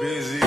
Busy.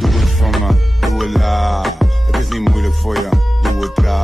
Doe het voor me, doe het laag. Het is niet moeilijk voor je, doe het traag.